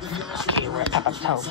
that he also Okay, we're at Papap's house.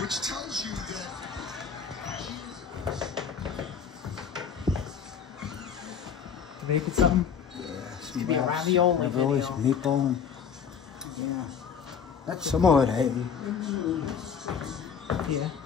which tells you that Make it something? Some Could be a wraps, ravioli raviolis, video. meatball. Yeah. That's somewhat heavy. Mm-hmm. Yeah. Oh, you.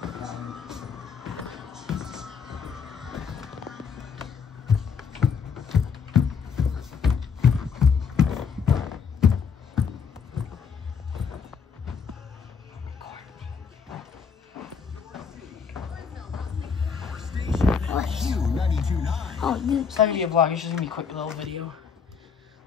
It's not gonna be a vlog, it's just gonna be a quick little video.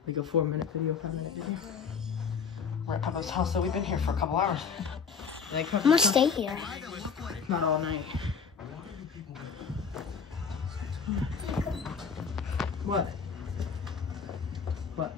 Like a four minute video, five minute video. We're at Papap's house, so we've been here for a couple hours. Like, I'm gonna stay here. Not all night. What? What?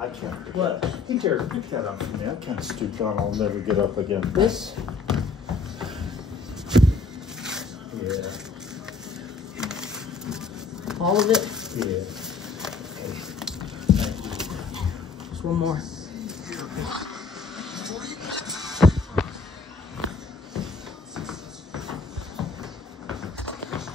I can't. What? Hey Jared, pick that up for me. I can't stoop down. I'll never get up again. This? Yeah, All of it?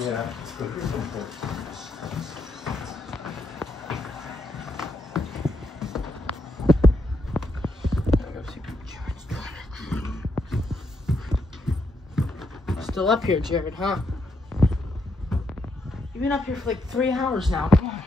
Yeah, it's good. Still up here, Jared, huh? You've been up here for like three hours now. Come on.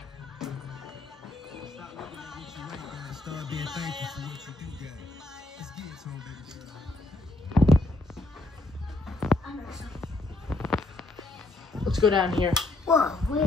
Go down here. Whoa, where?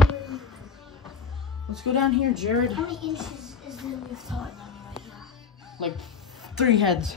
Let's go down here, Jared. How many inches is the taller than right here? Like three heads.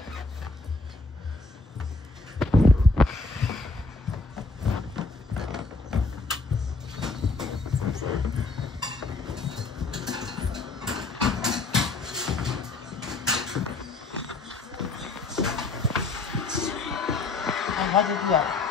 You do that?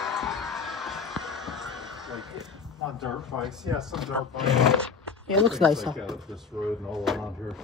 Dirt bikes, yeah, some dirt bikes. Yeah, it looks nice, huh? Like out of this road and all around here.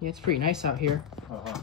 Yeah, it's pretty nice out here. Uh-huh.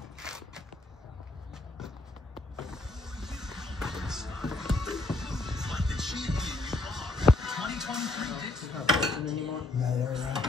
Yeah, there we are.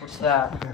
What's that?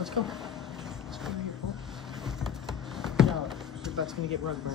Let's go. Let's go here, Paul. No, your butt's gonna get rug burn.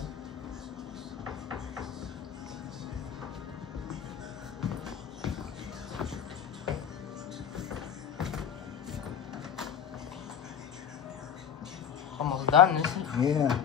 Almost done, isn't it? Yeah,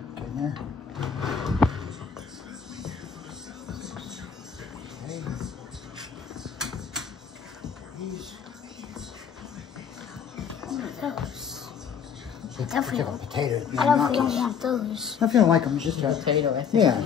want those. I feel like them, it's just a, Potato, I think. yeah,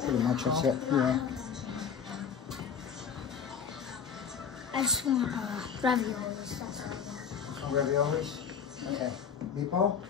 pretty much that's it, yeah. I just want uh, raviolis. That's all Raviolis? Okay. Meatball?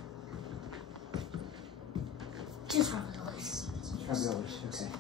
Just raviolis. Raviolis, okay.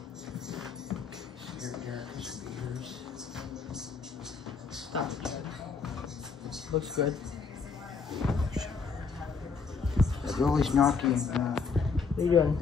Here, here, this be yours. Stop it, Looks good. Lily's knocking. Uh, What are you doing?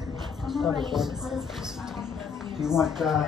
Do you want uh,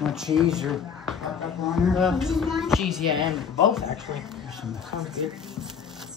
want cheese or hot dog? Uh, cheese, yeah, and both actually. There's some, Sounds good.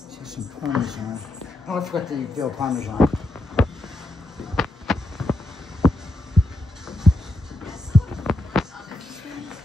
see some parmesan. Oh, I forgot the veal parmesan.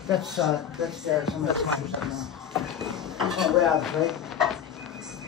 That's uh, that's there. Somebody That's mine. something. Oh, way out, right?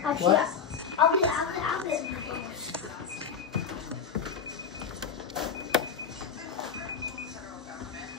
Actually, What? I'll get, I'll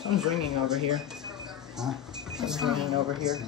Someone's ringing over here. Huh? Someone's ringing over here.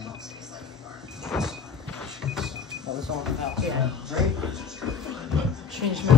That was on out. Yeah. Right? Change my.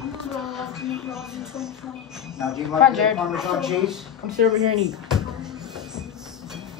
I'm gonna go off to make rolls in 2020. Now, do you Come on, want the parmesan cheese? Come sit over here and eat.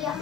Yeah.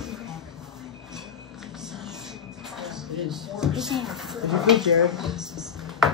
It is. This ain't a What's your food, Jared?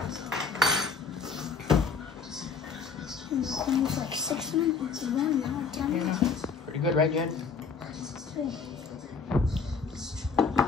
It's almost like six minutes around now, ten minutes. Pretty good, right, Jared?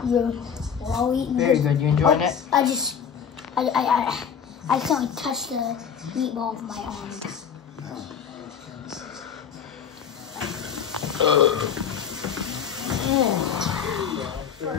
Yeah, we're all eating Very this. good. You enjoying Oh, it? I just, I, I, I, I accidentally touched the meatball with my arm.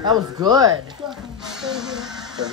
That was good.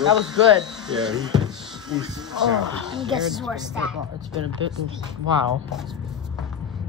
That was good. Yeah, he's, he's Oh, And guess it's worse that. well, it's been a bit. Wow.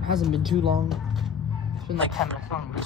hasn't been too long. It's been like 10 minutes long.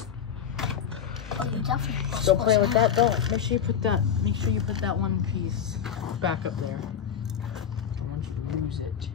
Oh, definitely Still playing with that? Don't. Make sure you put that. Make sure you put that one piece back up there. I don't want you to lose it.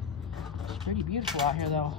It's pretty beautiful out here, though.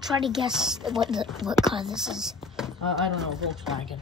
Try to guess what the, what car this is. Uh, I don't know. Volkswagen.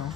No.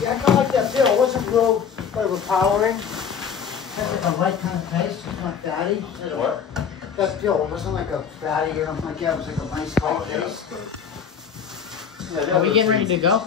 Yeah, I kind of like that bill. It wasn't real overpowering. Had like a light kind of taste. It's not fatty. What? That bill it wasn't like a fatty or anything like that. It was like a nice light taste. Are we getting ready to go?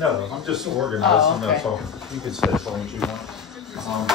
No, I'm just Oh, organizing, okay. that's all. You can say as long as you want. Um,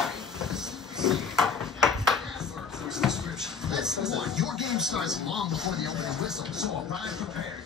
That's one. Your game starts long before the opening whistle, so arrive prepared.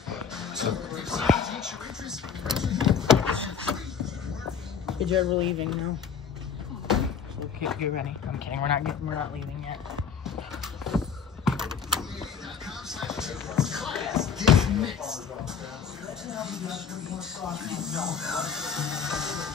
Two, if something takes your interest, Hey, Jared, we're leaving now. So get, get ready. I'm kidding. We're not getting. We're not leaving yet.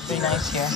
Be nice here.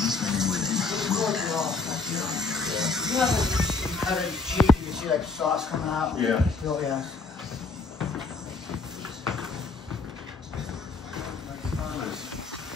You know, when you cut a cheese, you can see like sauce coming out. Yeah. Oh, yeah.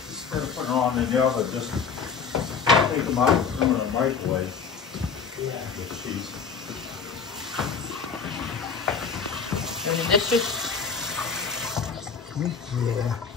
Instead of putting it on in the oven, just take them out, put them in a microwave. Yeah. With cheese. Doing the dishes. Yeah. Yeah.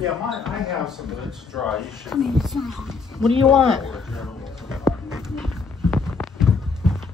Yeah, mine, I have some, but it's dry, you should. Come here, it's not hot. What do you want?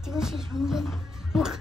Delicious Reuben. Look,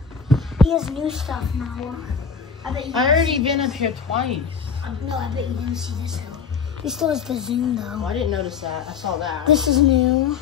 he has new stuff now. Look. I bet you. I already been up here twice. Uh, no, I bet you didn't see this though. He still has the zoom Oh, though. I didn't notice that. I saw that. This is new.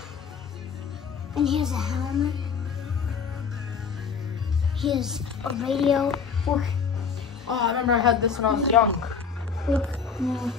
And he has a helmet. He has a radio. Look, Oh, I remember I had this when I was young. look. No.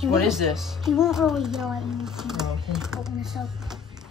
He What this? He won't really yell at me if you Oh, okay. open this up.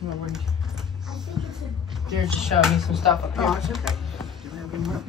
No worries. I think it's a. Jared's just showing me some stuff up Oh, here. it's okay. Do you have any more?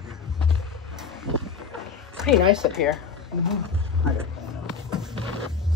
Pretty nice up here. Mm-hmm. I got it.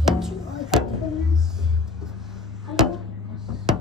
Can't you like open this? How you open this?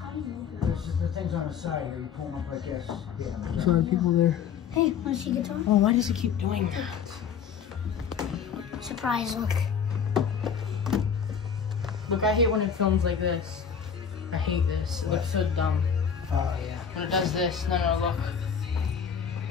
How do you open This is the things on the side here. You pull them up like this. Yeah. Sorry, people there. it? Hey, wanna see guitar? Oh, why does he keep doing that? Surprise, look. Look, I hate when it films like this. I hate this. It looks so dumb. Oh, yeah. When it does this, no, no, look.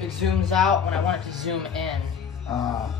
It zooms out when I want it to zoom in. Uh,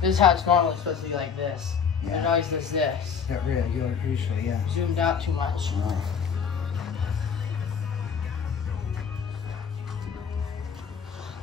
This is how it's normally supposed to be like this. But It always does this. Got rid of yours usually, yeah. Zoomed out too much. Oh.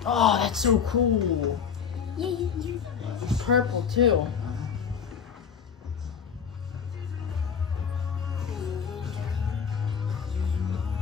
Oh, that's so cool. Yeah, you, you. Purple too.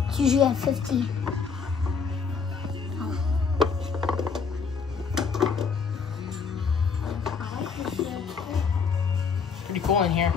It's usually at 50. Pretty cool in here.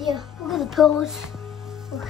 Yeah, look at the pillows. Look.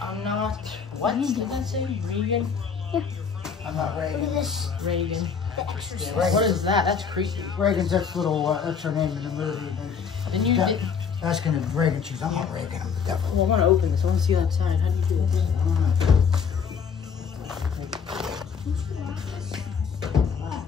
I'm not. What did that say? Regan? Yeah. I'm not Look Reagan. at this. Reagan. The exorcist. What is that? That's creepy. Reagan's that's little. Uh, that's her name in the movie. And you Yeah. did. Asking if Reagan. She's. I'm not Reagan. I'm the devil. Well, I want to open this. I want to see that side. How do you do this?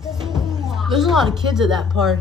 Doesn't even. There's a lot of kids at that park.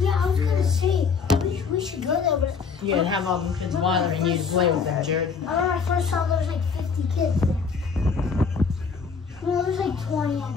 Yeah, I was gonna say we, we should go there, but Yeah, and have all the kids bothering you to play with them, Jared. I remember I first saw there was like 50 kids there. No, there's like 20, I'd.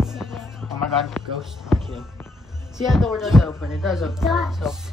Oh my god, ghost. I'm kidding. See, that door does open. It does open. Does. So,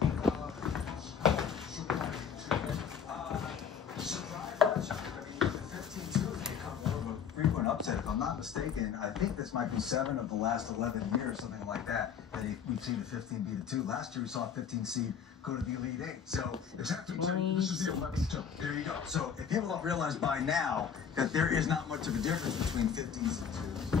this might be seven of the last 11 years, something like that, that he- we've seen a 15 beat a two. Last year we saw a 15 seed go to the Elite Eight. So exactly, Tim, this is the 11th too. There you go. So if people don't realize by now that there is not much of a difference between 15s and twos,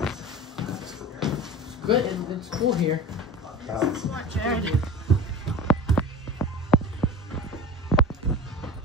and good. It, it's cool here. Jared.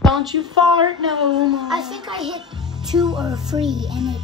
Don't you fart no more. I think I hit two or three and it,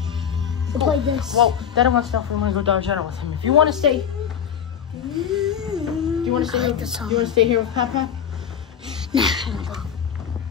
it played this. Well, Dad wants to know if we want to go Dodge Shadow with him. If you want to stay, do you want to stay? Like here. Do you want to stay here with Papa?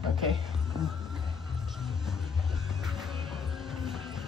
Okay.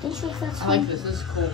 Don't you think that's I like this. This is cool.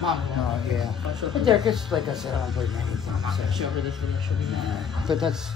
Mom. Oh yeah. I'll show But her. there, just like I said, I don't believe in anything. I'm not gonna So. show her this video. She'll be mad. But that's.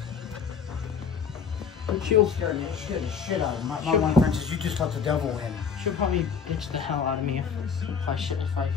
But she'll, Scared the scared the shit out of me. My, my Sure. one friend says you just let the devil in. she'll probably bitch the hell out of me if, if I should. If I.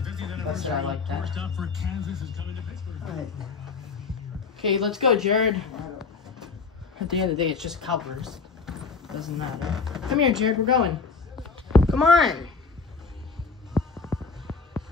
That's it. I like that. Okay, let's go, Jared. At the end of the day, it's just covers. Doesn't matter. Come here, Jared. We're going. Come on.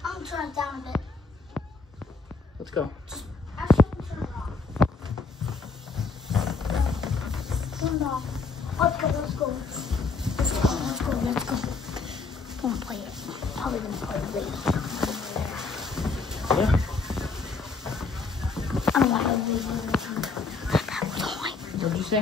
I'm gonna turn it down a bit. Let's go. Let's go, let's go. Let's go, let's go, let's go. I'm gonna play it. Probably gonna play it later. Yeah. I don't want to radio. What'd you say?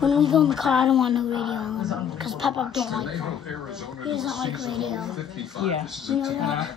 When we go in the car, I don't want no radio on because Papa don't like that. He doesn't like radio. Yeah. You know that?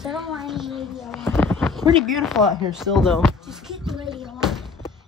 So I don't want any radio. Pretty beautiful out here still, though. Just keep the radio on.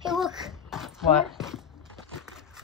Hey, look. What?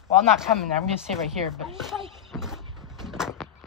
Well, I'm not coming there. I'm gonna stay right here. But I just like.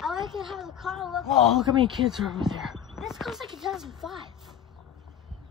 I like it how the car looks. oh, look how many kids are over there. This costs like 2005.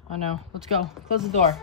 I know. Let's go. Close the door.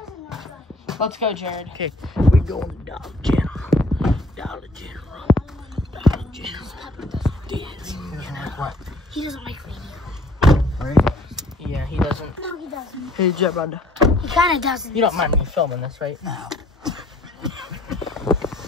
Let's go, Jared. Okay, we going to Dollar General. Dollar General. Dollar General. Papa He doesn't like what? He doesn't like radio. Right? Yeah, he doesn't. No, he doesn't. Hey, Jet Brother. He kind of doesn't. You don't mind me filming this, right? No.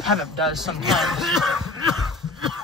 Habib does sometimes.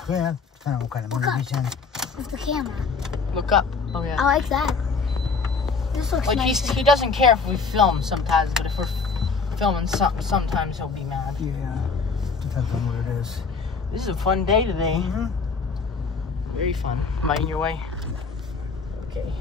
Yeah. I don't know what kind of movie he's in. With the camera. Look up. Oh, yeah. I like that. This looks Like, nice. he's, he doesn't care if we film sometimes, but if we're filming something, sometimes he'll be mad. Yeah. Depends on what it is. This is a fun day today. Mm-hmm. Very fun. Am I in your way? Okay.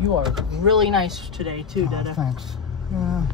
You are really nice today, too, Oh, Dada. thanks. Yeah.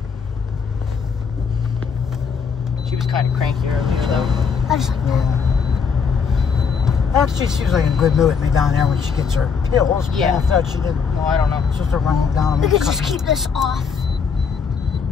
She was kind of cranky earlier, though. I just like that. Yeah. Actually, she was like in a good mood with me down there when she gets her pills. Yeah. I thought she didn't. No, I don't know. She's supposed to run down We and could just keep this off.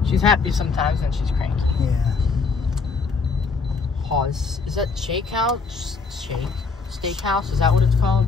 She's happy sometimes, and she's cranky. Yeah. Pause. Is that Shake House? Shake? Steakhouse? Is that what it's called?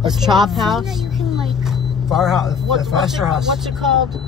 A That's Chop the- House? Yeah, you can like. Firehouse. What, the what's, it, Foster House. what's it called?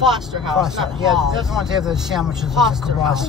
Foster House, Foster. not Yeah, Halls. that's the ones that have the sandwiches. with the Foster. House.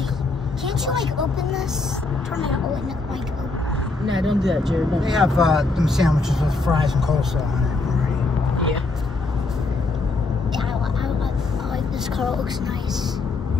Can't you like open this? Turn it and like open. No, don't do that, Jared. They Don't. have uh, them sandwiches with fries and coleslaw on it. Yeah. Yeah, I, li- I, I like this car. It looks nice.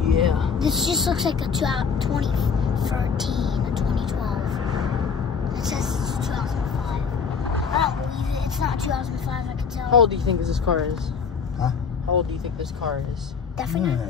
Yeah. This just looks like a two- 2013 or 2012. It says it's 2005. I don't believe it. It's not 2005. I can tell. How old do you think this car is? Huh? How old do you think this car is? Definitely not.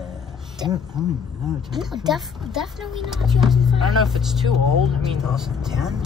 I don't know. No, def- definitely not 2005. I don't know if it's too old. I mean, 2010?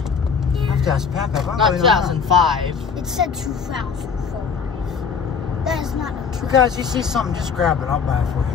I have to ask Papa. I not really 2005. It said 2005. That is not no You 2005. guys, you see something, just grab it. I'll buy it for you.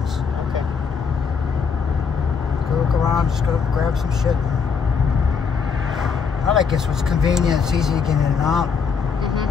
Okay. Go look around, just go grab some shit. I like this. It's convenient. It's easy to get in and out. Mm-hmm.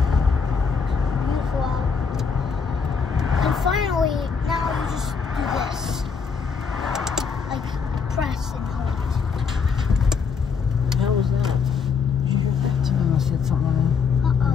Beautiful out. And finally, now you just do this. Like, press and hold. How was that? Did you hear that? I said something Uh-oh.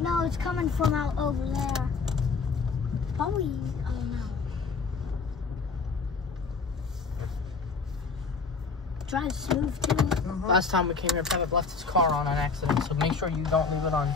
No, it's coming from out over there. Probably, I don't know. Drives smooth too. Uh-huh. Last time we came here, Peppa left his car on on accident, so make sure you don't leave it on.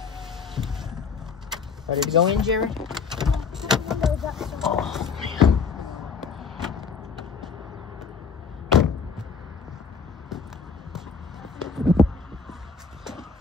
Ready to go in, Jared? Windows up, Oh, man.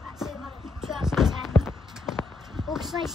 I'd say about 2010.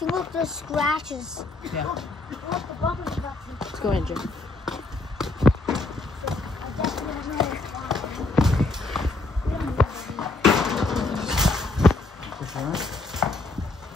Looks nice. And look, there's scratches. Yeah. Look, the bumper's about to. Let's go in, Jared. I definitely know it's wrong. We don't need to be-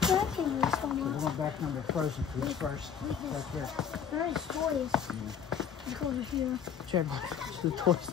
I can use so much. We're going back number frozen food first. We can- Back there. There is toys. Look over here. Jared, let's the toys.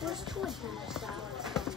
There's toys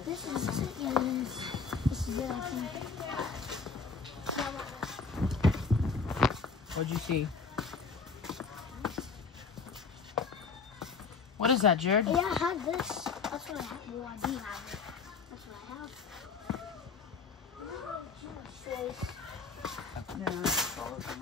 this is it. Yeah, it is. This is it, I think. What'd you see? What is that, Jared? Yeah, I have this. That's what I have. Well, I do have it. That's what I have.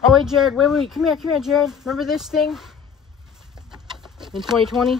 Oh wait, Jared, wait, wait, come here, come here, Jared. Remember this thing? In 2020?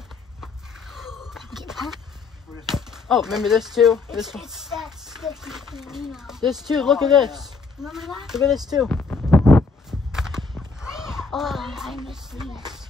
Oh, remember this too? It's, This one. it's that sticky thing, you know. This too. Look at this. Remember that? Look at this too. Oh, I miss these.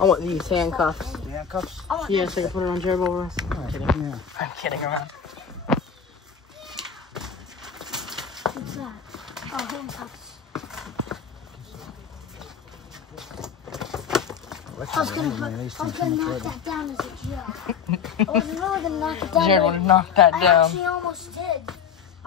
I want these handcuffs. The handcuffs? I want Yes, I can put it on Jared while we're I'm kidding. Yeah. I'm kidding around. What's that? Oh, handcuffs. I was gonna, put, I was gonna knock that down as a joke. I was really gonna knock it down. Jared but would have knocked that I down. actually almost did.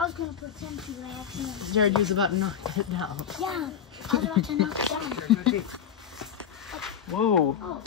I was gonna pretend to by accident. Jared was about to knock it down. Yeah, I was about to knock it down. Whoa. Oh.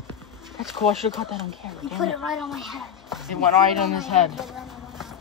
That's cool. I should have caught that on camera. You Damn put it. it right on my head. It went right on his head. Put right on my head.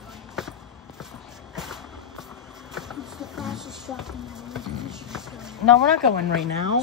It's the fastest shopping I've ever seen. No, we're not going right now.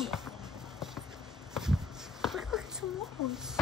Look, look at some walls.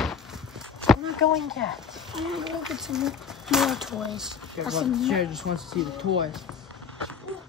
We're not going yet. I want to look at some more toys. Jared, wants, Jared just wants to see the toys.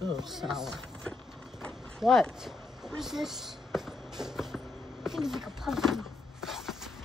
Oh, sour. What? What is this? I think it's like a puzzle.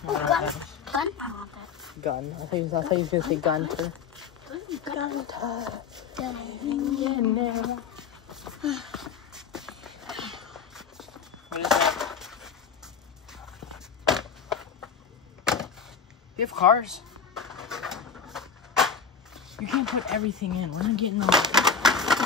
Oh, I don't know what gun. Gun? I want that. Gun. I thought you was, I thought you was gonna say gun for. Gun. Gun. Yeah. What is that? You have cars. You can't put everything in. We're not getting all.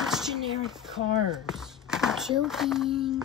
It's generic cars. I'm joking.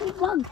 Oh, bug.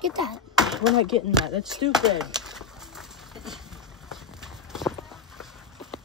Get that. We're not getting that. That's stupid.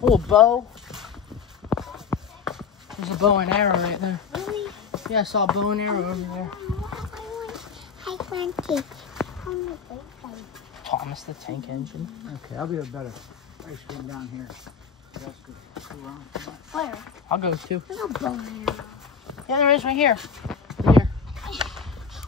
Oh, a bow. There's a bow and arrow right there. Really? Yeah, I saw a bow and arrow over there. Hi, Frankie. I'm the big guy. Thomas the Tank Engine. Okay, I'll be a better ice cream down here. You guys could go around for that. Where? I'll go too. There's no bone in there. Yeah, there is right here. Right here.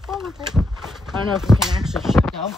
What was it? I don't know if we can actually shoot though.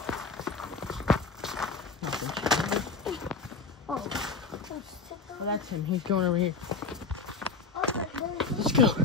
Oh. Oh, that's him. He's going over here. Let's go.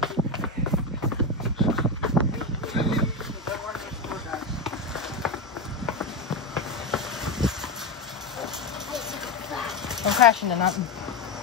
Don't into nothing.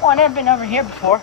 Oh, I never been over here before.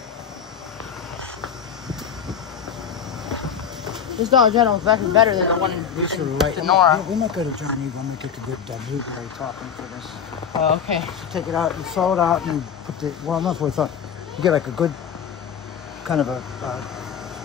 This Dollar General is actually better than the one in, in Donora. We might go to Giant Eagle. I might get the good uh, blueberry topping for this. Oh, okay. Take it out and throw it out and put the, well, enough we thought. You get like a good, kind of a, uh,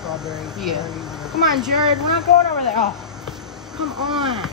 strawberry. Yeah. Come on, Jared. We're not going over there. Oh, come on.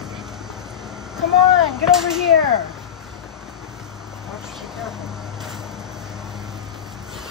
Come on. Get over here.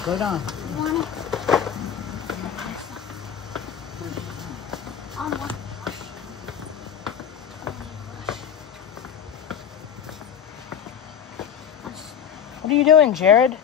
Go down. What? Are you doing, Jared?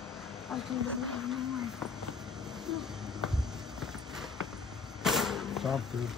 Dog food.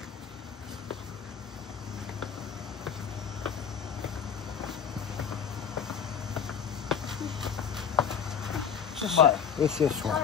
What? It's this one.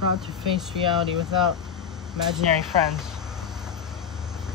How to face reality without imaginary friends.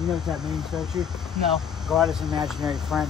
You know what that means, don't you? No. God is an imaginary friend.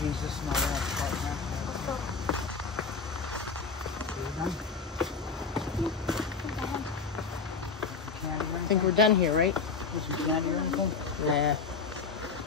Jesus, my last partner. You done? I think we're done here, right? anything? Candy or? Nah.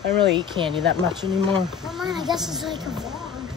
I don't really eat candy that much anymore. Well, mine, I guess it's like a vlog.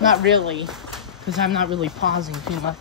Not really. Because I'm not really pausing too much.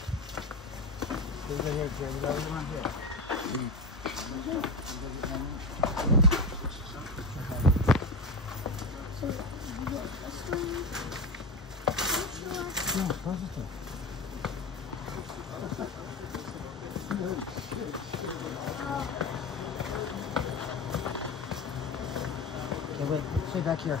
Okay, wait. Stay back here.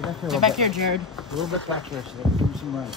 Stay back here Get back bit. here, Jared. A little bit back here so they can give some room.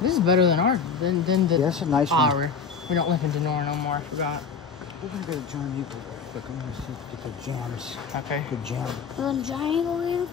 This is better than ours. Than, than the Yeah, that's a nice one. our. We don't live in Donora no more. I forgot. We're gonna go to Giant Eagle. Look, I'm gonna see get the jams. Okay. Good jam. You want giant over here?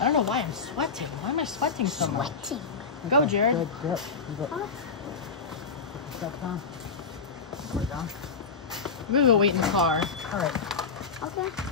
I don't know why I'm sweating. Why am I sweating so much? Sweating. Go, Jared. Good, good. You go. Huh? Put the stuff down. Put down. We're gonna go wait in the car. All right. Okay.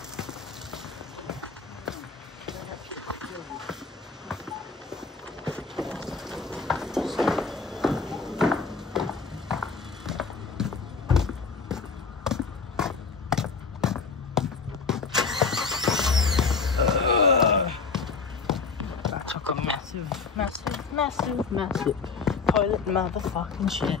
Motherfucking shit.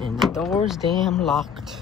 And the door's damn locked.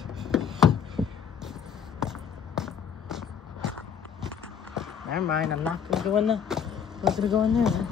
Never mind, I'm not gonna go in the not gonna go in there then.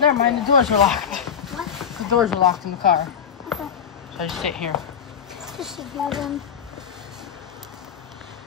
Never mind, the doors are locked. What? The doors are locked in the car. Okay. So I just sit here. Just sit here then.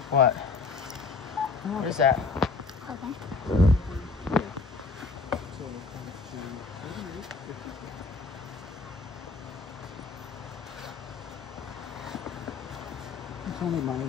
What? What is that? Okay. It's only money.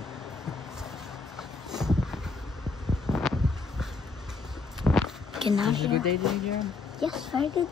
Getting out Is it a good day today, Jared? Yes, very good.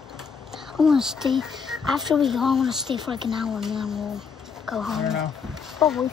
I want to stay. After we go, I want to stay for like an hour and then we'll go home. I don't know. Probably.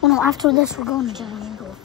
Well, no, after this, we're going to Giant Eagle.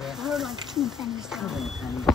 I heard like two pennies down.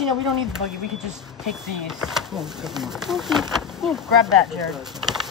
Actually, no, we don't need the buggy. We could just take these. Okay. Grab that, Jared.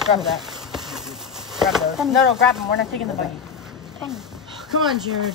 Grab that. Grab those. No, no, grab them. We're not taking the buggy. Come on, Jared.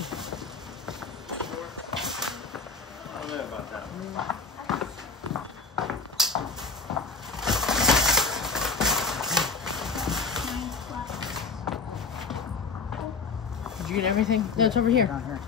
Did you get everything? No, it's over here. Down here.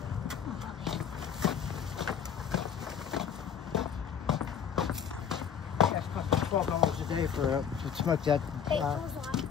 Yeah, it's cost me twelve dollars a day for to smoke that uh, close the light.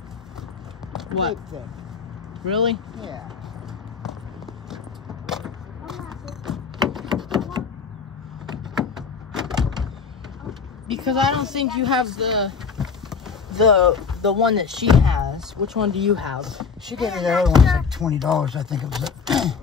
What? thing. Really? Yeah. Because I don't think you have the the the one that she has. Which one do you have? She gave me the other one. It's like twenty dollars. I think it was.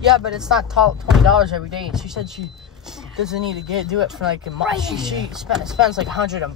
Yeah, but it's not tall, twenty dollars every day. She said she doesn't need to get do it for like a month. She she spe- spends like a hundred a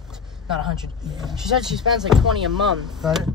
not a hundred. She said she spends like twenty a month. Got it?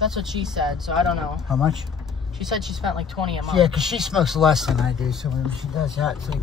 That's what she said. So I don't know. How much? She said she spent like twenty a month. Yeah, because she smokes less than I do. So when she does that, it's like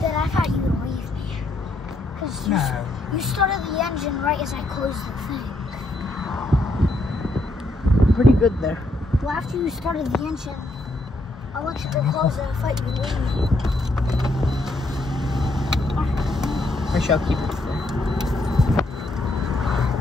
Then I thought you would leave me. Because you, no. you started the engine right as I closed the thing. Pretty good there. Well, after you started the engine, I let you go close it. I thought you would leave me. I shall keep it there.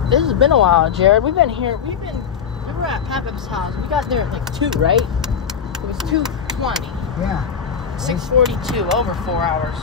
This has been a while, Jared. We've been here. We've been. We were at Papap's house. We got there at like two, right? It was two twenty. Yeah. Six forty-two. Over four hours.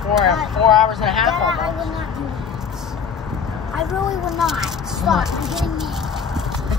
Four Dad- four hours and a half Dad, I almost. would not do that. I really would not. Stop. You're getting me.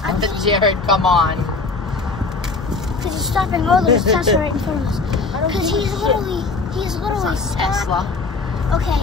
I'm getting Jared, come on. Because he's stopping all those tests right in front of us. Because he's literally, he's literally stopping. Tesla. Okay.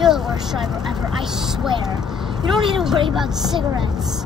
You're the worst driver ever, I swear. You don't need to worry about cigarettes.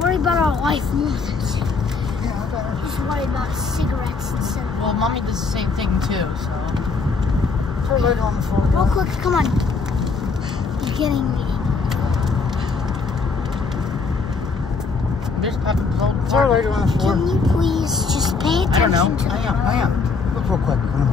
Worry about our life more than cigarettes. Yeah, I got. Just worry about cigarettes instead of. Well, mommy does the same thing too. So Throw later on the floor. Real quick, come on. You're getting me. there's Papap's old Throw car. later on the floor. Can you please just pay attention I don't know. to I am. I am. Look real quick on the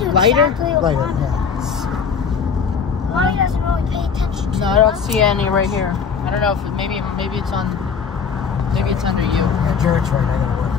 bottom. Lighter? exactly Lighter, Mommy yeah. does. Doesn't really pay attention to No, I don't see any right here. I don't know if it, maybe maybe it's on. Maybe it's under you. Yeah, Jared's right. I gotta work.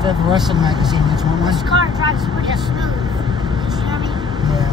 If I have a wrestling magazine, that's one This car drives pretty smooth. You see what I mean? Yeah.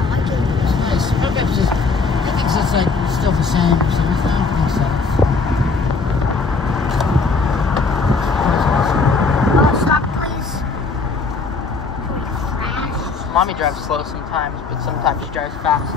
I like it. It's nice. Pickups is, I think it's like still the same. So I don't think so. Oh, stop, please. Can we crash? Mommy drives slow sometimes, but sometimes she drives fast.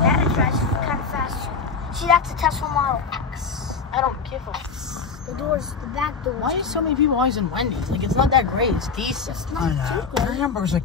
Dad drives kind of faster. See, that's a Tesla Model X. I don't give a. The doors, the back doors. Why is so many people always in Wendy's? Like it's not that great. It's decent. It's I not know. too I good. remember it was like,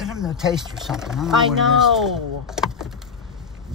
I don't know, taste or something. I don't know I what know.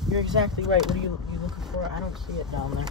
You're exactly right. What are you you looking for? I don't see it down there.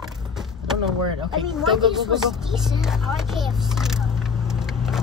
I don't know where it. Okay, I mean, go go Wendy's go go was decent. I like KFC though.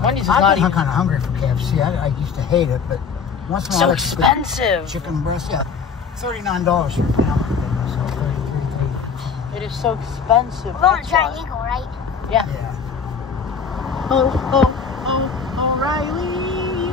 Wendy's is I've not been even kind of hungry for KFC. I, I used to hate it, but once in a while, so I like expensive. chicken breast. Yeah, thirty-nine dollars here now. So thirty-three, three. It is so expensive. We're going that's to Giant. Eagle, right? Yeah. Yeah. Oh oh oh O'Reilly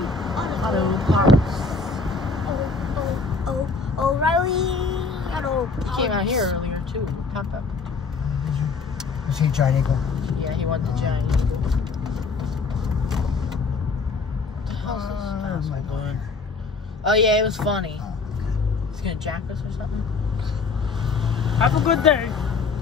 Auto Parts. Oh, oh, oh, O'Reilly Auto He came out here earlier too. Pop up. Was he Giant Eagle? Yeah, he went to Giant Eagle. What the hell's Uh, this asshole my doing? God. Oh yeah, it was funny. Oh, He's gonna jack us or something. Have a good day.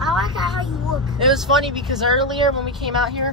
I like how you look. It was funny because earlier when we came out here,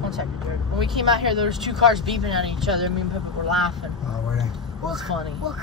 one second, Jared. When we came out here, there was two cars beeping at each other. Me and Pippa were laughing. Oh, were they? It was Look, funny. look,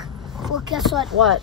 look. Guess what? What?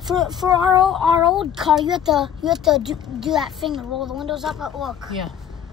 For for our old, our old car, you have to you have to do, do that thing to roll the windows up. But look, Yeah.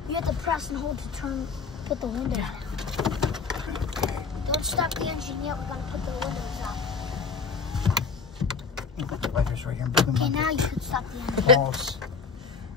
you have to press and hold to turn, put the windows down. Don't stop the engine yet. We're gonna put the windows up. You put the wipers right here and put them Okay, now you can stop the engine. the balls.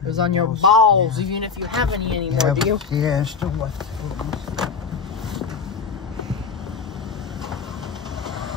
It was on your Balls, balls, yeah. even if you have any anymore. Yeah, do you? yeah, it's still what?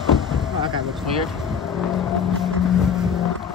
Oh, that guy looks weird.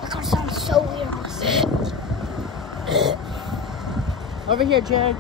That car sounds so weird. Over here, Jared.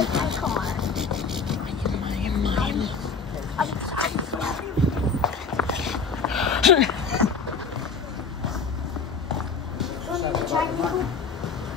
That car. I'm, I'm,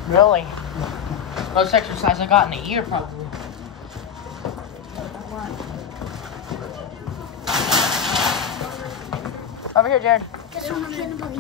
Really? Most exercise I got in a year, probably. Over here, Jared. Guess what I'm buddy?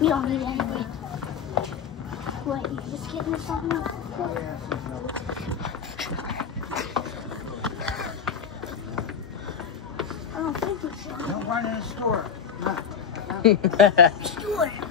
We don't need anybody. What, you just getting something? I don't think we should Don't run in the store. do it.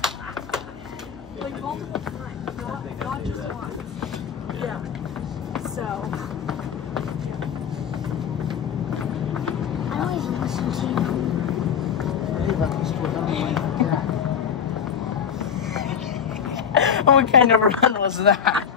what kind of run was that?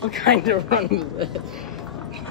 What kind of run was that?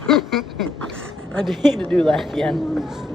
I need to do that again.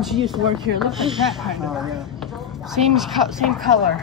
When she used to work here. It looked like that kind of. Same co- same color,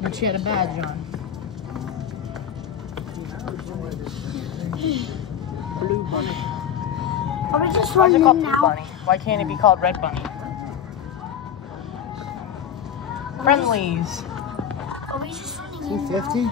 but she had a badge on. Blue bunny. Are we just Why is it running called blue now? bunny? Why can't it be called red bunny? Friendly's. Are we just running in Two now? fifty?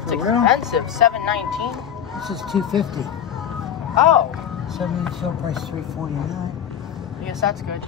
It's For real? expensive. Seven nineteen. This is two fifty. Oh, Seven sale price three forty nine. I guess that's good.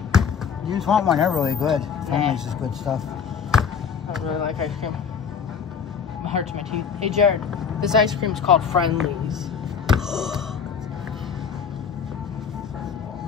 You just want one, they're really good. Friendly's just good stuff. I really like ice cream. My It hurts my teeth. Hey Jared, this ice cream's called Friendly's.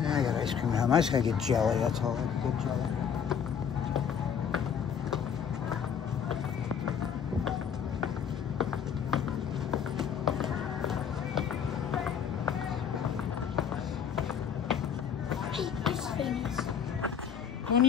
Yeah, I got ice cream at home. I just gotta get jelly, that's all. I can get jelly.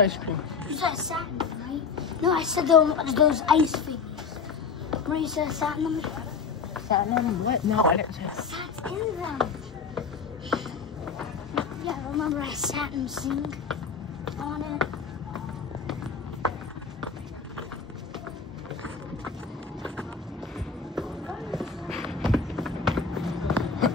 Ice cream. You said satin, right? No, I said those, those ice figures. Remember you said satin them? Satin on what? No, I didn't say that. Sat in them. Yeah, remember I sat and sing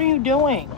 What are you doing?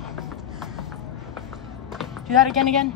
Do that again, again.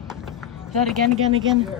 Do that again, again, again.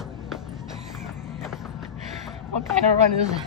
What kind of run is that?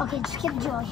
Okay, skip Joy.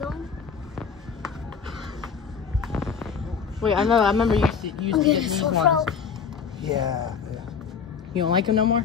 Going? Wait, I know. I remember you used to, you used to get these so ones. Yeah, yeah. You don't like them no more?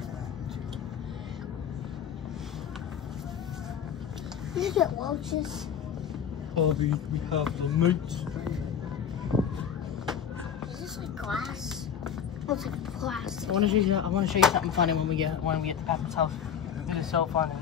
Did you get Welch's? Bobby, we have the meats. Is this like glass? Looks like plastic. I want to show you. I want to show you something funny when we get when we get to Papap's house. It is so funny.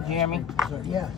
Did you hear me? Yeah.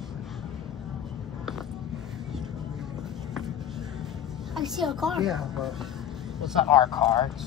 I see a car. Yeah, but Well, it's not our car. It's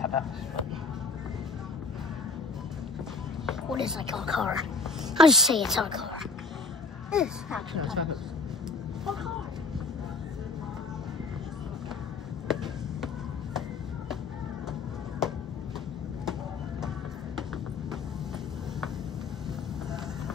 Papap's. What is like a car? I'll just say it's our car. This actually. no, it's Our car.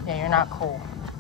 Yeah, you're not cool.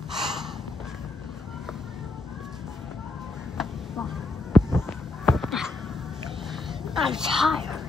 I'm tired.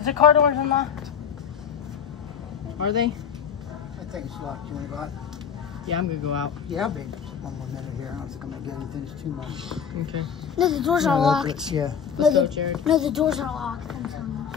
Is the car doors unlocked? Are they? I think it's locked. You wanna go out? Yeah, I'm gonna go out. Yeah, baby. one more minute here. I don't think I'm gonna get anything that's too much. Okay. No, the doors No, are that's locked. it. Yeah. No, Let's go, the, Jared. no, the doors are locked. I'm telling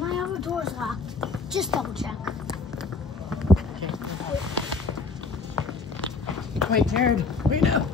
you. My other door's locked. Just double check. Okay. Wait, Jared. Wait up.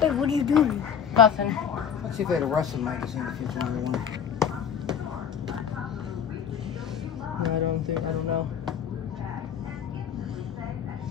Wait, what are you doing? Nothing. Let's see if they had a wrestling magazine if it's another one. No, I don't. I don't know.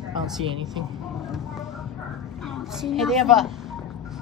I don't see anything. Don't see Hey, they have a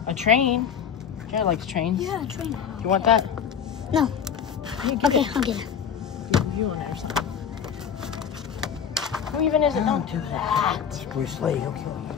a train. Jared likes trains. Yeah, train. You want that? No. Yeah, Okay, it. I'll get it. Give you on it or something. Who even is it? Don't oh. do that. Bruce Lee, he'll kill you.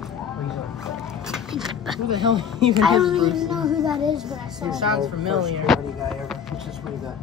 Who the hell even I is don't even know who that is, but I saw It it. sounds familiar. Guy ever. What's this? What do you got?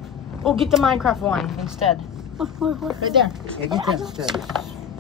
Oh, get the Minecraft one instead. What, what, what? Right there. Yeah, get that instead.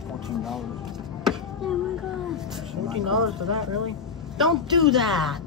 Fourteen dollars. Oh my god. Fourteen dollars for that, really? Don't do that.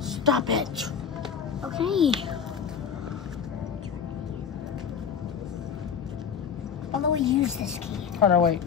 Stop it. Okay. How do we use this key? Hold on, wait.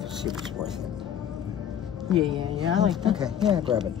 Let's see if it's worth it. Yeah, yeah, yeah. I like that. Okay, yeah, grab it.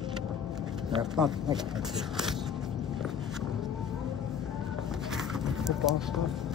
Grab, I got it. Football stuff.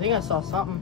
I think I saw something.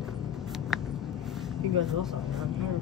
You guys saw something on here.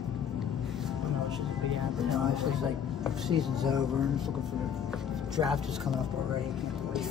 Oh no, it's just a big You ad. know, it's just like season's over and it's looking for the draft is coming up already. Can't believe.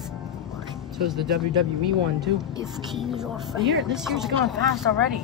So is the WWE one too. If keys are The found. year, this year's going fast already.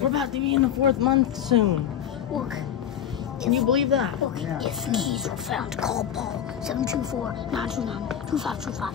We're about to be in the fourth month soon. Look, Can you believe that? look. Yeah. If keys are found, call Paul. 724-929-2525.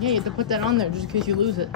Yeah, you have to put that on there just in case you lose it.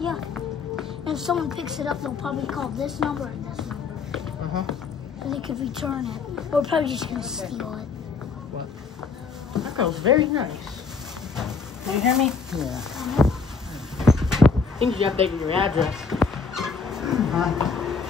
Yeah. And if someone picks it up, they'll probably call this number and this number. Uh huh. And they could return it. Or probably just gonna steal it. What? That girl's very nice. Do you hear me? Yeah. I think you updated your address. Huh?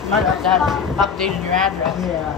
You might have to have updated your address. Yeah.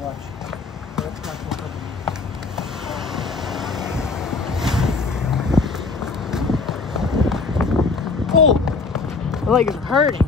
Watch. Oh, my leg is hurting.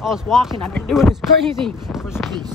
All this walking I've been doing is crazy. Where's the keys?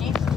Keith?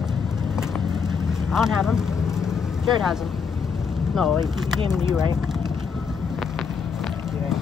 I don't have them. Jared has them. No, wait, he gave them to you, right? Yeah.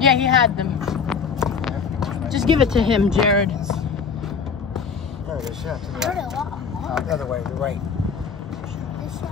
Yeah, he had them. Just give it to him, Jared. There it is. Yeah, to I the heard left. a lot on Uh, the other way, the right. This way.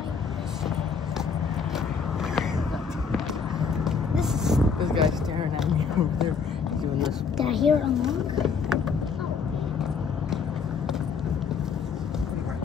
This. This is. This guy's staring at me over there. He's doing this. Did I hear it unlock?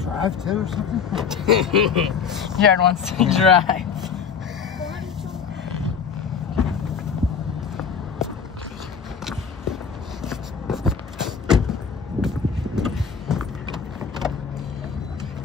What, you gonna too or something? Jared wants to drive.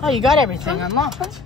Oh, you got everything unlocked.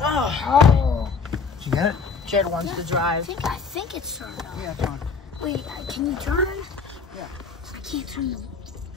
Oh, Oh. Did you get it? Jared wants to drive. I drive. think I think it's turned on. Yeah, it's on. Wait, uh, can you turn? Yeah. I can't turn the.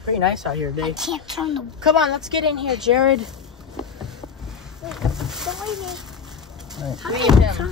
Pretty nice out here, Dave. I Dave. can't turn the. Come on, let's get in here, Jared. Wait, don't leave me. Right. How Leave him. turn?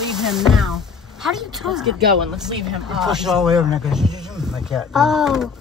Leave him now. How do you turn? Let's get going. Let's leave him. Oh, Push it all the way over and it goes like that. Oh,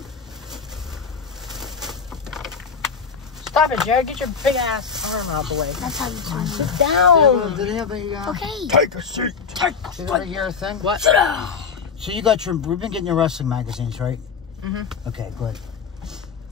Stop it, Jared. Get your big ass arm out of the way. that's how you turn it. Sit down. Do they have a, uh, Okay. take a seat. Take a seat. Did hear a thing? What? Sit down. So you got your, we've been getting your wrestling magazines, right? Mm-hmm. Okay, good.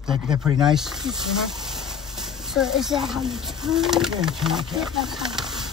They're, they're pretty nice. So is that how you turn? Yeah, turn like Yep, that's how.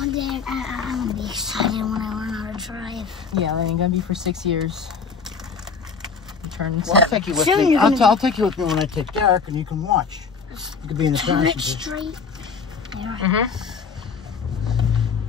One day I, I, I'm gonna be excited when I learn how to drive. Yeah, that ain't gonna be for six years. You turn. Well, I'll take you with Soon me. I'll, gonna t- I'll take you with me when I take Derek, and you can watch. You could be in the Turn it passenger. straight. There. Mhm.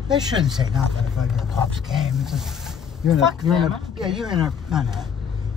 They shouldn't say nothing if like the cops came. It's just, you're in Fuck a, you're in a, yeah, you're in a, no, no,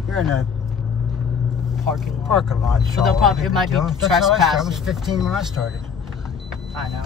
you're in a Parking lot. parking lot. So they'll probably- it might be That's how I was 15 when I started. I know.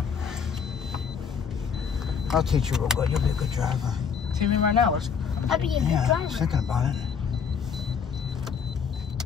I'll teach you real good. You'll be a good driver. See me right now. Let's. I'll be a good Yeah, I was driver. thinking about it.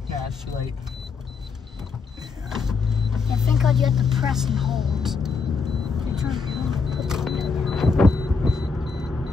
Yeah, it's too late. Yeah, thank God you have to press and hold. You turn, put the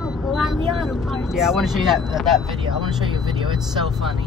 Oh, O'Reilly Auto Parts. Yeah, I want to show you that, that that video. I want to show you a video. It's so funny.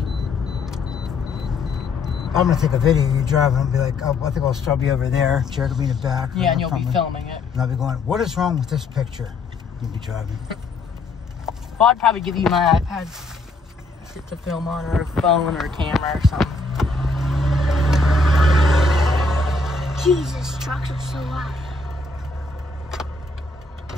I'm gonna take a video of you driving. I'll be like, oh, I think I'll still you over there. Jared will be in the back. Yeah, and you'll be Probably- filming it. And I'll be going, what is wrong with this picture? You'll be driving. Well, I'd probably give you my iPad to, to film on, or a phone, or a camera, or something. Jesus, trucks are so loud.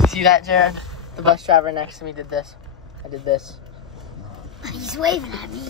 You see that, Jared? The bus driver next to me did this. I did this. He's waving at me.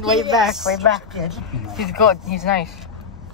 way back, way back. Yeah, just be nice. He's good. He's nice.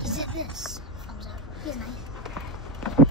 He did this. Thumbs up. He's nice.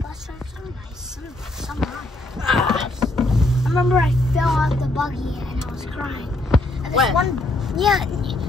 Bus drivers are nice. Some, some are. Ah! I remember I fell out the buggy and I was crying. And this When? one, yeah,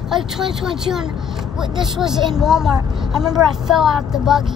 like 2022, and w- this was in Walmart. I remember I fell out the buggy.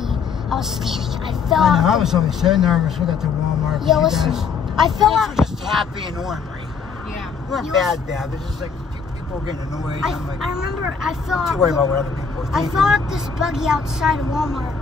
I was standing. I fell I know, I out. was always so nervous. We got to Walmart. Yeah, you listen. guys- I fell Kids out. were just happy and ornery. Yeah. We weren't You bad, bad, but just like people were getting annoyed. I, I'm like, I remember I fell don't out. worry the- about what other people are I thinking. fell out this buggy outside of Walmart,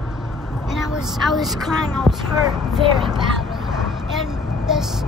and I was I was crying. I was hurt very badly, and this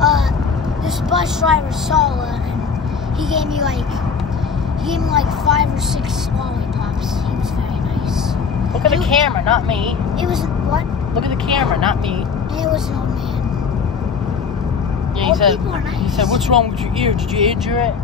uh this bus driver saw it, and he gave me like he gave me like five or six lollipops. He was very nice. Look at the camera, not me. It was what? Look at the camera, not me. It was an old man. Yeah, he Old said. nice. He said, "What's wrong with your ear? Did you injure it?"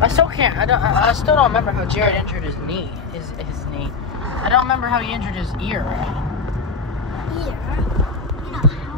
I still can't. I don't. I, I still don't remember how Jared injured his knee. His his knee. I don't remember how he injured his ear. Know.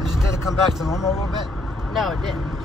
Did it- did it come back to normal a little bit? No, it didn't.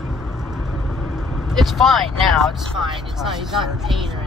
It's fine now. It's fine. It's not. He's not in pain or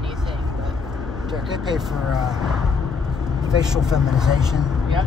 anything. But Jared, They pay for uh, facial feminization. yeah.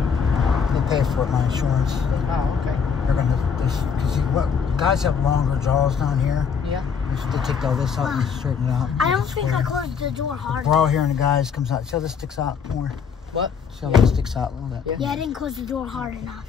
They pay for it, my insurance. Oh, okay. They're gonna this because what guys have longer jaws down here. Yeah. They take all this out and straighten it out. I don't it think I closed the door hard. We're all hearing the guys comes out. See how this sticks out more? What? See how this sticks out a little bit? Yeah, I didn't close the door hard enough.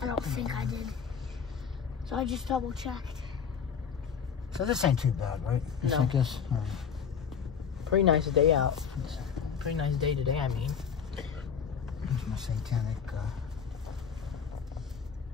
I don't think I did. So I just double checked. So this ain't too bad, right? Just No. like this. All right. Pretty nice day out. Pretty nice day today. I mean. Here's my satanic uh,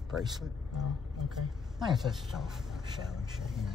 bracelet. Oh, okay. I guess that's just all for show and shit, you know.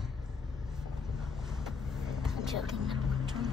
I'm joking. No, I'm doing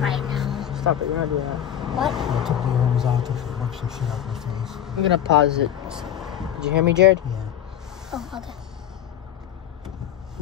right, right now. Stop it. You're not doing that. What? I took the earrings out to work some shit out with these. I'm gonna pause it. Did you hear me, Jared? Yeah. Oh, okay.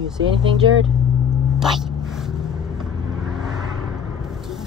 You see anything, Jared?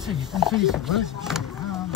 So you can rose shit. Um,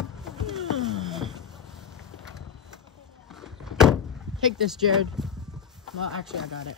Take this, Jared. Well, actually, I got it.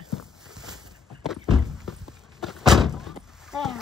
There.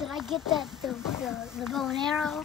Did I get that the, the, the bow and arrow?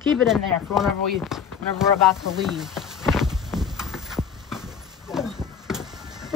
Keep it in there for whenever we, whenever we're about to leave.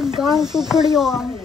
Been gone for pretty long.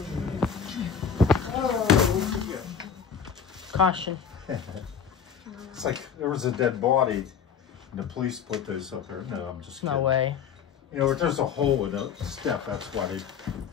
Caution. It's like there was a dead body and the police put those up there. No, I'm just kidding. No way. You know, if there's a hole in the step, that's why they,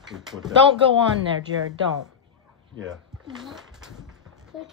they put that. Don't go on there, Jared. Don't. Yeah.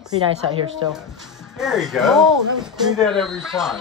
Pretty nice out here still. There you go. Oh, that was Do that every time.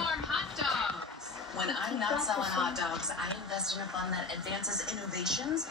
When I'm not selling hot dogs, I invest in a fund that advances innovations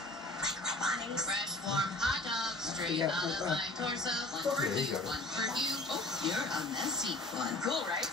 like robotics. Fresh warm hot dogs straight out of uh, uh. my torso. One for There you you, go. one for you. Oh, you're a messy one. Cool, right?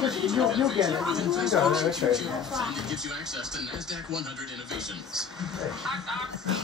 You'll, you'll get it. You got it. Okay. It gives you access to NASDAQ 100 innovations.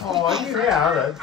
Oh, yeah, that,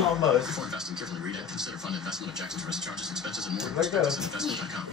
almost. Before investing, carefully read it. Consider fund investment objectives, risk charges, expenses, and more. There you go. invesco.com.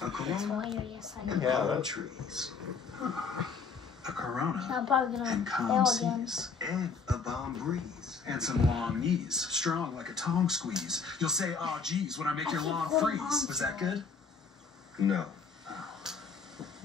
A corona yeah, yes, I and Yeah, palm that's- trees. A corona I'm probably gonna and calm seas and a balm breeze and some long knees, strong like a tongue squeeze. You'll say, "Oh, geez," when I make your keep lawn freeze. on Was that good? No.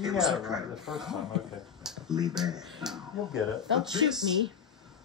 It was Yeah, a right, the first time, okay. Lee bad. No. You'll get it. Don't But shoot this- me.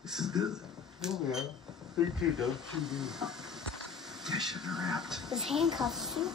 This is good. You'll get it. You too, don't shoot me. I shouldn't have rapped. There's handcuffs too.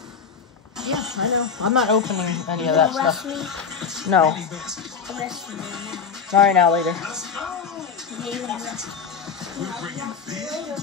Yeah, I know. I'm not opening any You of that stuff. me? No. Arrest me right Not now, later. now. Yeah, you gonna arrest me. We're bringing big.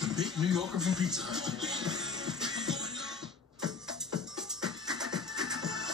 The big New Yorker from Pizza Hut.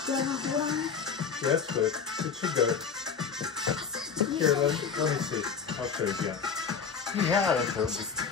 Do I have one? Yeah, it's good. It should go. Here, let, let me see. I'll show you again. Yeah, that's perfect.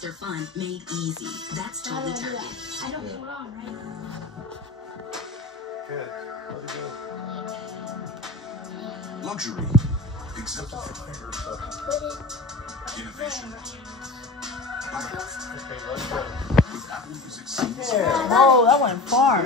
Easter fun made easy. That's totally oh, I Target. that? I don't put it on, right? Good. How'd go? Luxury. Exemplified. Put it. Innovation. Okay, let's go. With Apple Music scenes. Yeah. Oh, that went far.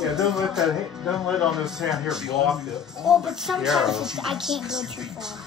Yeah, don't let that, don't let on this hand here block it. Oh, but sometimes it's, I can't go too far.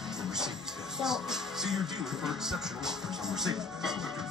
So, See your dealer for exceptional offers on Mercedes-Benz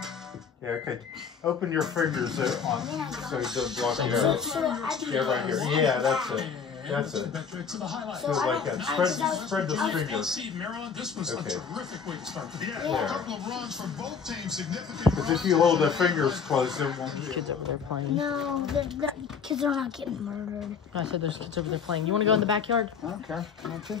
Yeah, okay. Open your fingers there on, so it doesn't block the so, arrow. so I Yeah, right here. Yeah, that's it. That's it. to the highlights. Goes like uh, that. Spread, I spread the I was- fingers. Maryland, this was Okay. a terrific way to start the year. Yeah. A couple of runs from both teams, significant Because if you hold the fingers close, it won't be. Kids over there playing. no, the, the kids are not getting murdered. I said there's kids over there playing. You want to go in the backyard? Okay, okay.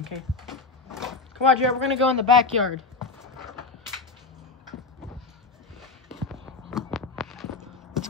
Okay. Come on, Jared. We're gonna go in the backyard. Let's go. Come on. That pie be waiting a little bit. What? You wanna track that pie be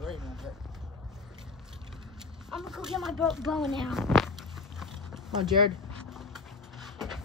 waiting a little bit. I'm gonna go get my bow, bow and arrow. Come on, Jared.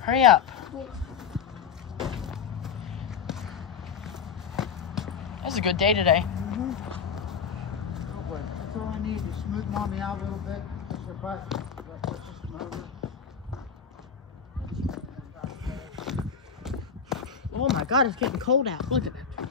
Hurry up. That was a good day today. Mm-hmm. Oh, but That's all I need, to smooth mommy out a little bit, push her butt, push this over. Oh my God, it's getting cold out. Look at it.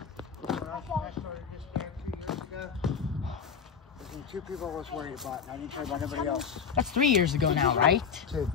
When I when I started this camp two years ago, there's only two people I was worried about, and I didn't care about anybody else. That's three years ago now, right? Two.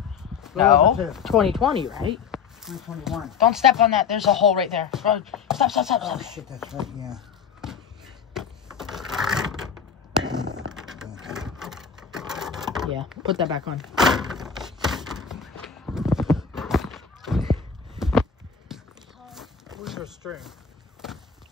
No, Two. 2020, right? 2021. Don't step on that. There's a hole right there. Bro, Stop, stop, stop, Oh shit, that's right, yeah. Yeah, put that back on. Where's your string?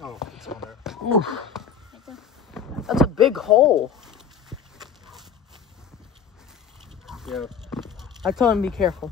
Oh, it's on there. Oof. That's a big hole. Yeah, I told him be careful.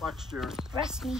watch Jared. Arrest me.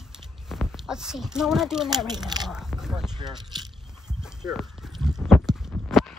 Let's see. No, we're not doing that right now. Watch Jared. Jared.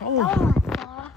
Oh, Oh my god.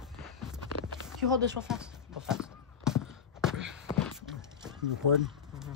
can you hold this real fast? Real fast. You recording? Mm-hmm.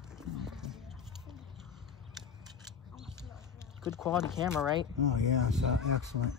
Good quality camera, right? Oh yeah, so excellent.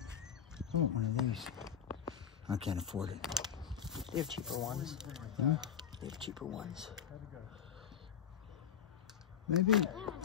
I want one of these. I can't afford it. They have cheaper ones. Hmm? They have cheaper ones. Maybe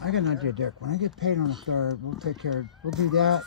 I got an idea, Dick. When I get paid on the third, we'll take care. Of, we'll do that.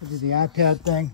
We'll do the iPad thing.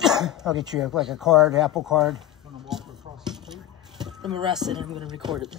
I'll get you like a card, Apple card. I'm arrested and I'm gonna record at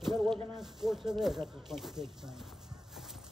the same time. You got organized sports over there. That's just like a big thing.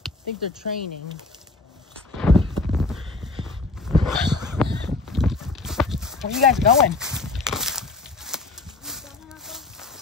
I think they're training. Where are you guys going?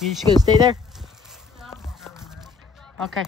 You just gonna stay there? Okay.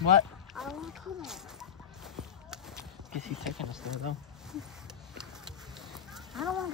What? I don't want to go there. Guess he's taking us there though.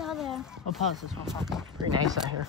I don't want to go there. We'll pause this one. Pretty nice out here.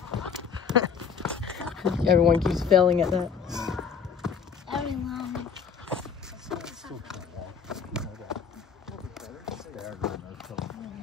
Everyone keeps failing at that. Everyone.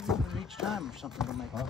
A little bit each time or something to make. A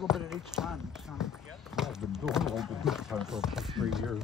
little bit at each time. It's not- I've been doing it like this time for three years.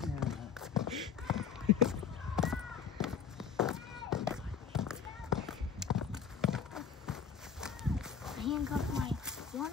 I handcuffed my one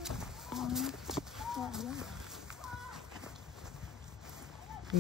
arm. One arm.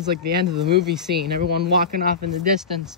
It's like the end of the movie scene. Everyone walking off in the distance.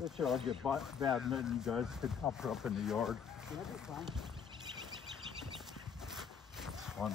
That's how I get ba- badminton, you guys could up up in the yard. Fun.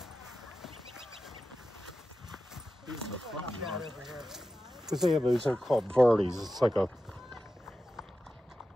Because they have those, they're called birdies. It's like a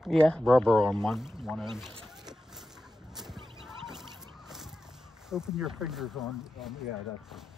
Yeah. rubber on one, one end. Open your fingers on, on yeah, that's it.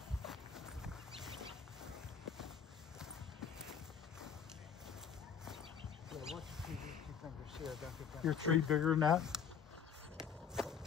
Your tree bigger than that?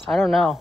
I don't know.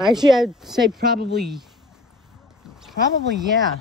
Actually, I'd say probably. Probably, yeah.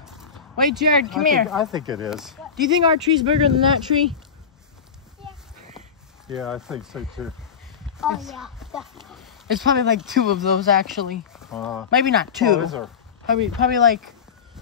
Wait, Jared, come I here. Think, I think it is. Do you think our tree's bigger than that tree? Yeah, I think so too. Oh yeah. yeah. It's probably like two of those, actually. Uh, Maybe not two. oh, is there? Probably, probably like.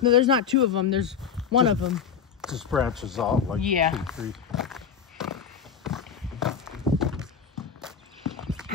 No, there's not two of them. There's one of them. Just branches out like Yeah. two, three.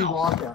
You walk it.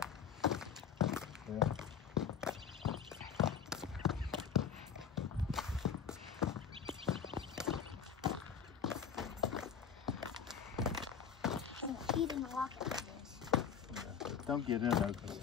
And he didn't walk it like this. Don't get in there 'cause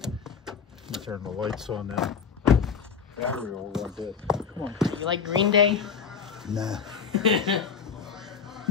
you turn the lights on now. Battery will run dead. Come on. You like Green Day? Nah.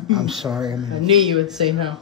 I'm sorry. I I knew you would say no.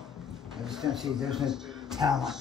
I just don't see there's no talent.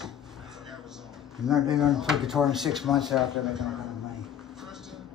You learn, they learn to play guitar in six months after making a lot of money.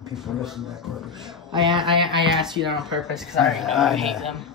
People listen to that garbage. I, I, I asked you that on purpose because I already know I you hate know. them.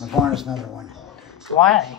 Nirvana's another one. Why?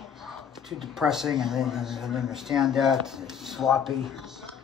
Too depressing, and they I don't understand that. It's sloppy.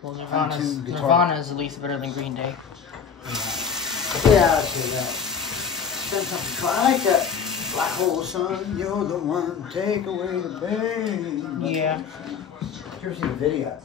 Well, Nirvana's, Untuned. Nirvana is at least better than Green Day. Yeah, I see that. Spend something. try- I like that. Black hole sun, you're the one. To take away the pain. Yeah. Did you ever see the video?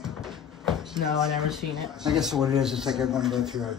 No, I never seen it. I guess what it is, it's like they're going to go through a.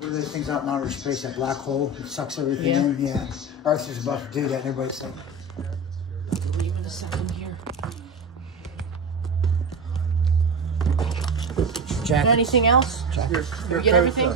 What are those things out in outer space? That black hole that sucks everything Yeah. in. Yeah. Earth is about to do that, and everybody's like, Leave it a second here. Jack. Anything else? Jack. Did we get everything?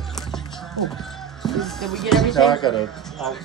Did we get everything? No, I gotta. I'll, oh.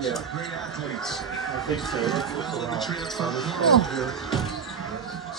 yeah. I think so. Oh.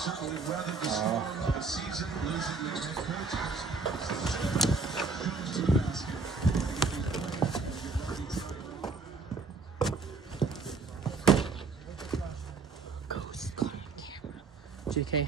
Let's look around. I'll just uh-huh. stand here. Ghost caught on camera. JK.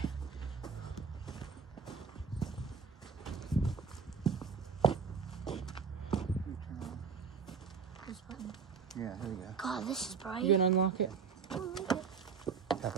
Yeah, there we go. God, this is bright. You gonna unlock it?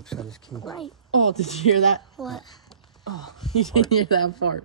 Tap upside his key. Right. Oh, did you hear that? What? Oh, you didn't hear that part.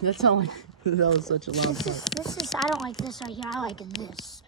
that sounded like that was such a loud This part. is this is. I don't like this right here. I like this.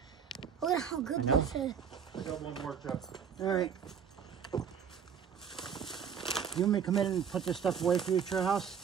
Look at how good this is. I got one more job. All right. You want me to come in and put this stuff away for you at your house?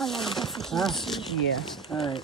Oh yeah, we definitely Huh? can't see. Yeah. All right.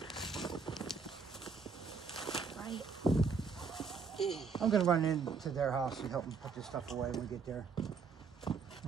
Right. I'm gonna run into their house and help them put this stuff away when we get there.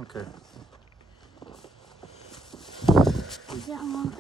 Okay. Is that one?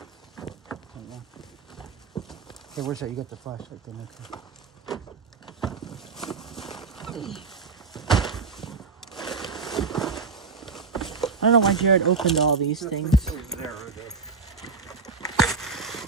Okay, where's that? You got the flashlight then, okay. I don't know why Jared opened all these things.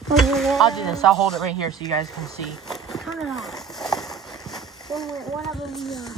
I'll do this. I'll hold it right here so you guys can see. Turn it off. When we, whenever we uh.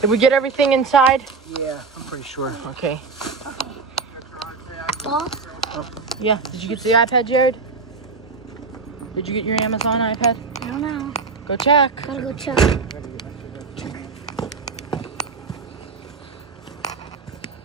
Did we get everything inside? Yeah, I'm pretty sure. Okay. Off? Yeah. Did you get the iPad, Jared? Did you get your Amazon iPad? I don't know. Go check. Gotta go check.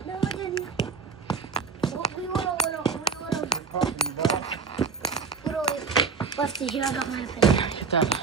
No, I didn't. Well, We would've, would've, we would've, would've left it here. I got my iPad. Get that.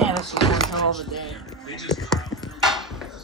Yeah, this is one hell of a day.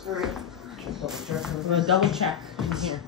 We're gonna double check in here.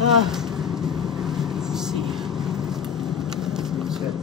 Ah. Let's see. That's it.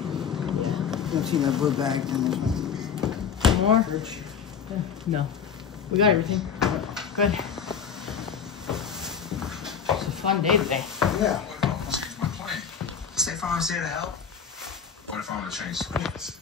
Yeah. You don't see that blue bag, then there's one. More? Fridge. No. We got everything. Good. It's a fun day today. Yeah. Change my plan. State Farm is here to help. What if I want to change screens?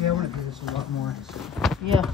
Yeah, I want to do this a lot more. Yeah.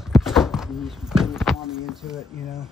Use some farming into it, you know.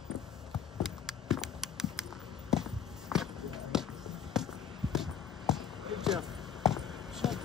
Hey, Jeff,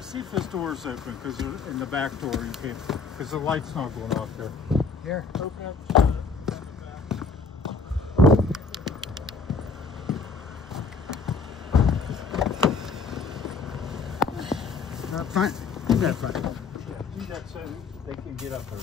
see if this door's open, because in the back door you can't, because the light's not going off there. Here. Open up. Not front. Not front get up there.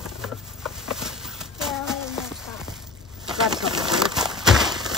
Yeah, I have more stuff. Grab.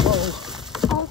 Oh.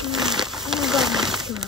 Mm, I'm gonna grab my two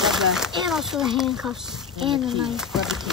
Grab that. And also the handcuffs and the knife. Grab the key.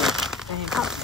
The handcuffs.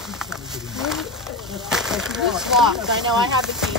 It's locked. I know. I have the key.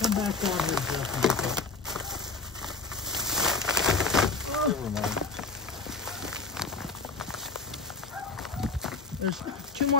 Come back down here, Jeff, and get that. Never mind. There's two more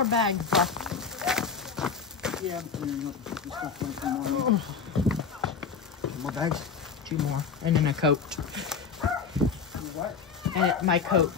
bags left. Yeah, I'm clearing up the stuff the morning. More bags? Two more. And then a coat. What? And my coat.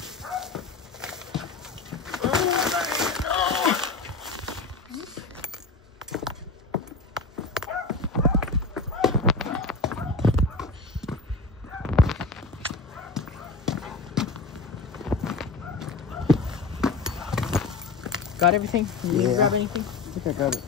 Got everything? You need to Yeah. grab anything? I think I got it.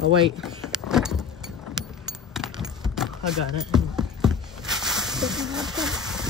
Oh wait. I got it.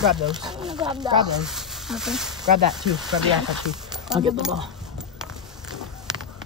Grab those. I'm grab that. Grab those. Okay. Grab that too. Grab the iPad too. I'll get the ball.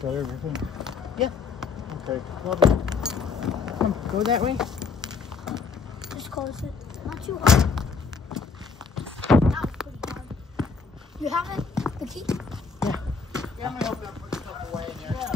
Got everything? Yeah. Okay. Come, go that way. Just close it. Not too hard. That was pretty hard. You have it? The key? Yeah, Yeah, I'm gonna help you put stuff away in there.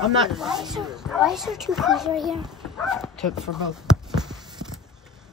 I'm not Why is there, why is there two keys right here? took for both.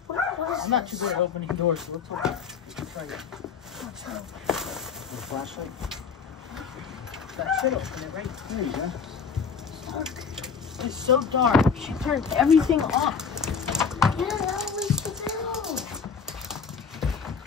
What, what is I'm not too good at opening doors, so let's hope we can try it. what's wrong? The flashlight? That should open it, right? There you go. Dark. It's so dark. She turned everything off. Yeah, that was the bill.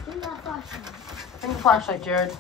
Give me that flashlight. Bring the flashlight, Jared. It?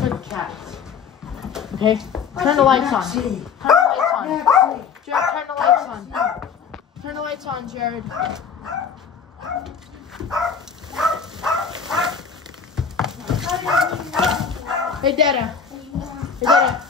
Good cat. Okay? Turn the lights on. Turn the lights on. Jared, turn the lights on. Turn the lights on, Jared. Hey, Dada. Hey, Dada.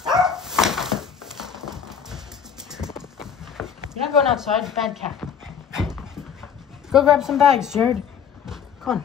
You're not going outside. Bad cat. Go grab some bags, Jared. Come on.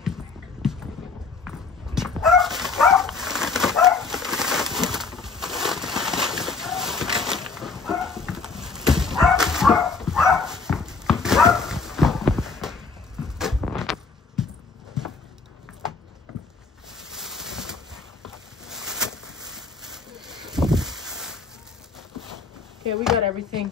Okay, we got everything.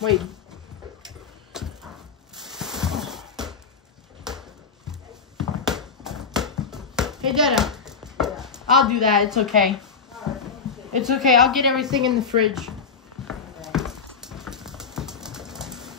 Wait. Hey, Dada. I'll do that. It's okay. It's okay. I'll get everything in the fridge.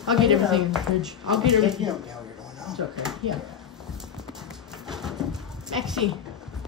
I'll get everything in the fridge. I'll get You everything. don't know you're doing. It's okay. Yeah. Maxie.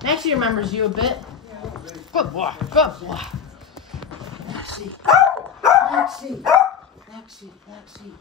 Maxie remembers you a bit. Good boy. Good boy. Maxie. Maxie. Maxie. Maxie.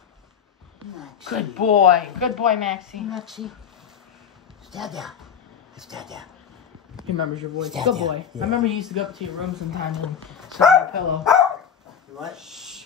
Maxie. Good boy. Good boy, Maxie. Maxie. It's Dada. It's Dada. He remembers your voice. Good boy. yeah. I remember you used to go up to your room sometimes and sit on your pillow. You what?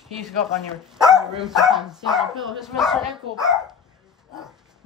He used to go up on your, on your room sometimes and sit on your pillow. This is Mr. Nickel.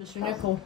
Mr. Nickel.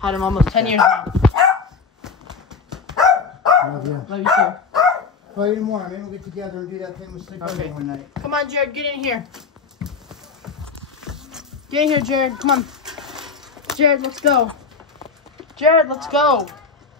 Had him almost 10 years now. Love you. Love you too. Well, you tomorrow. Maybe we'll get together and do that thing with Sleep Okay. One night. Come on, Jared. Get in here. Get in here, Jared. Come on. Jared, let's go. Jared, let's go.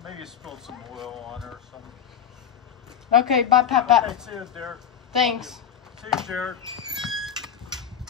Maybe you spilled some oil on her or something. Okay, bye, Pat, Okay, Pat. see you, Derek. Thanks. See you, Jared.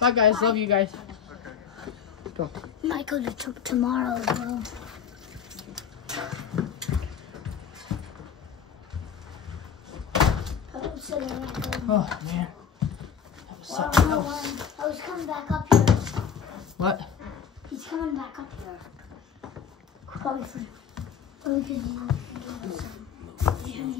Bye, guys. Love you guys. Okay. Michael to t- tomorrow as well. I was sitting right there. Oh, man. That was Well, something else. I was coming back up here. What? He's coming back up here. Probably for. Probably because he's. Yeah, he's from back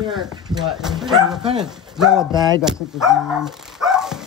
up. What? What kind of yellow bag I think is mine?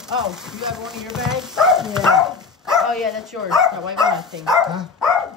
Oh, you have one of your bags? Yeah. Oh yeah, that's yours. That white one, I think. Huh?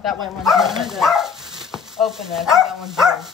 That white one's yours. Open that. I think that one's yours.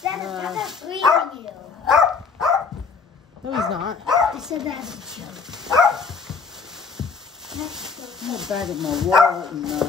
Santa, Santa's leaving you. No, he's not. I said that as a joke. Next, I have a bag of my wallet and uh.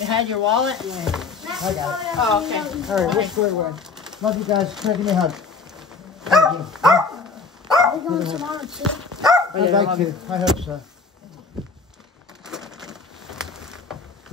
You had your wallet? yeah. I got it. Oh, okay. All right, let's go away. Love you guys. Try to give me a hug. Thank you. Are we going tomorrow too? I'd like to. you. I hope so.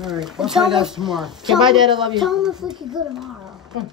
All right, I'll tell see you guys us- tomorrow. Okay, bye, Dad. I love you. Tell him if we could go tomorrow. Oh,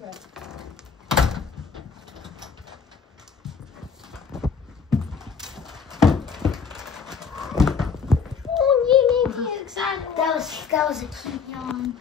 you make me excited. That was that was a cute yawn.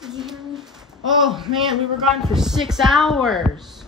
Did you hear me? Oh man, we were gone for six hours.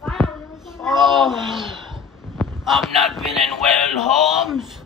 Finally, we came back. Oh, I'm not feeling well, Holmes.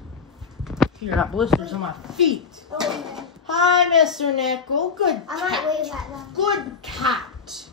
Here, I got blisters on my feet. Oh. Hi, Mr. Nickel. Good I might cat. wave at them. Good cat.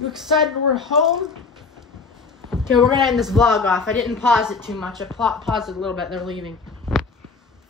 You excited we're home? Okay, we're gonna end this vlog off. I didn't pause it too much. I paused it a little bit. They're leaving.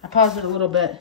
I paused it a little bit.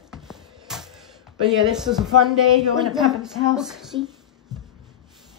But yeah, this was a fun day going to Wait, then- Papap's house. Look, see,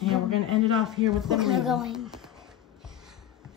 Yeah, we're gonna end it off here with we're them gonna leaving. going.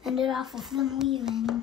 End it off with them leaving.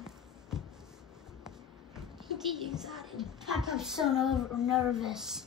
He's excited. Papa's so nervous.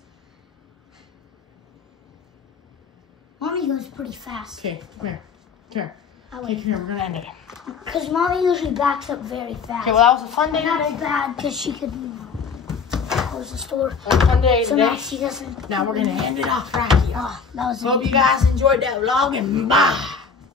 Mommy goes pretty fast. Okay, come here. Come here. I Okay, like come here. We're gonna end it. Because mommy usually backs up very fast. Okay, well that was a fun day and that's today. bad because she could, you know, close the store. A fun day So now she doesn't. Now we're gonna end it off here. Oh, that was. Hope you guys enjoyed that vlog and bye.